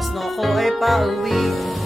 Christmas na ako ay pauwi.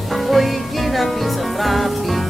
Ako'y ginabi sa traffic.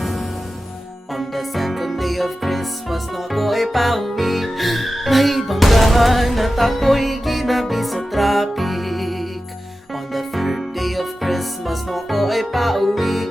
On the second day of Christmas na ako ay pauwi. May banggahan at ako'y ginabi sa traffic. On the third day of Christmas na ako ay pauwi.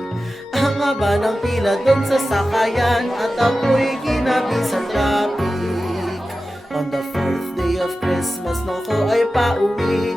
Ang haba ng pila doon sa sakayan At ako'y ginabi sa traffic. On the fourth day of Christmas na ako ay pauwi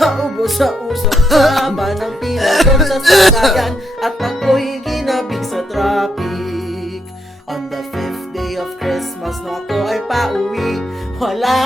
Naubos sa usok sa haba ng pila doon sa sakayan At ako'y ginabi sa traffic. On the fifth day of Christmas na ako ay pauwi Wala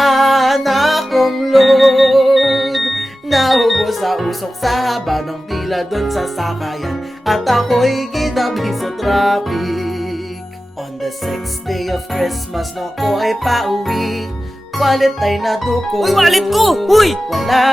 na akong load. Naubos sa usok sa haba ng pila doon sa sakayan At ako'y ginabi sa traffic. On the sixth day of Christmas na ako ay pauwi Wallet ay naduko. Uy, wallet ko! Uy! Wala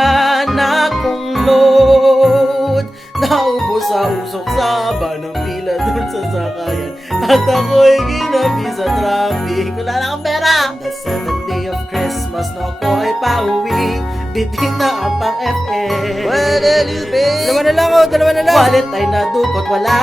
na akong load. Naubos sa usok sa haba ng pila doon sa sakayan. At ako'y ginabi sa traffic. Wala na akong pera! On the seventh day of Christmas na ako ay pauwi. Bitin na ang pang FM Dalawa na lang oh, dalawa na lang. Wallet ay nadukot, wala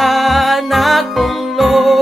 na akong load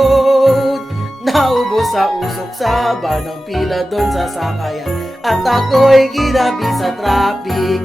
sa usok sa haba ng pila doon sa sakayan At ako'y ginabi sa traffic.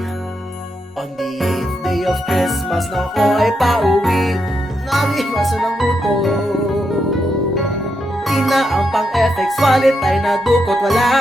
On the eighth day of Christmas na ako ay pauwi Nalimaso ng gutom Tina ang pang FX wallet ay nadukot. Wala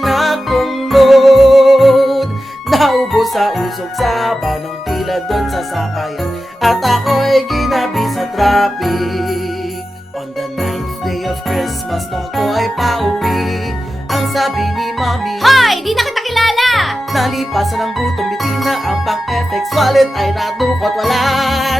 na akong load. Naubos sa usok sa haba ng pila doon sa sakayan At ako'y ginabi sa traffic. On the ninth day of Christmas na ako ay pauwi Ang sabi ni Mami Hoy! Di na kita kilala! Nalipasan ng gutom, bitin na ang pang FX wallet ay nadukot, wala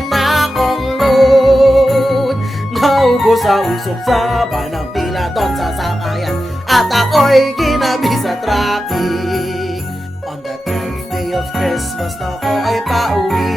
na akong load. Naubos sa usok sa haba ng pila doon sa sakayan at ako'y ginabi sa traffic. On the 10th day of Christmas na ako ay pauwi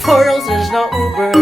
for ang search na Uber.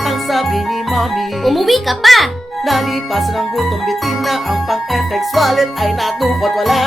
Ang sabi ni Mommy, Umuwi ka pa! Nalipas ng gutom, bitin na ang pang FX wallet ay natukot, wala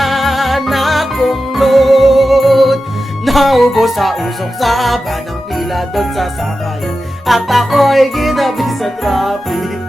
na akong load. Naubos sa usok sa haba ng pila doon sa sakayan at ako'y ginabi sa traffic.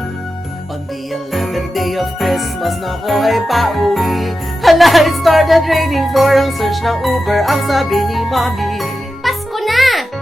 On the 11th day of Christmas na ako ay pauwi Hala, it started raining for ang search ng Uber Ang sabi ni Mommy!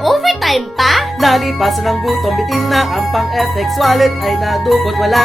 Overtime pa? Nalipas ng gutom, bitin na ang pang FX wallet ay nadukot, wala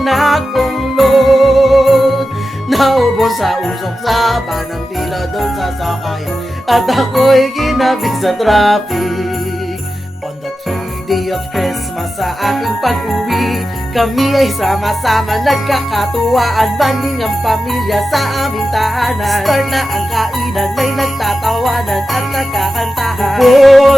na akong load. Naubos sa usok sa haba ng pila doon sa sakayan at ako'y ginabi sa traffic. On the 12th day of Christmas sa aking pag-uwi, kami ay sama-sama nagkakatuwaan, banding ang pamilya sa aming tahanan. Start na ang kainan, may nagtatawanan at nagkakantahan. Na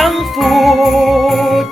ang food,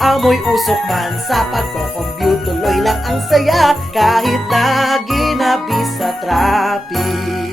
amoy usok man sa pagko-compute, tuloy lang ang saya kahit na ginabi sa traffic.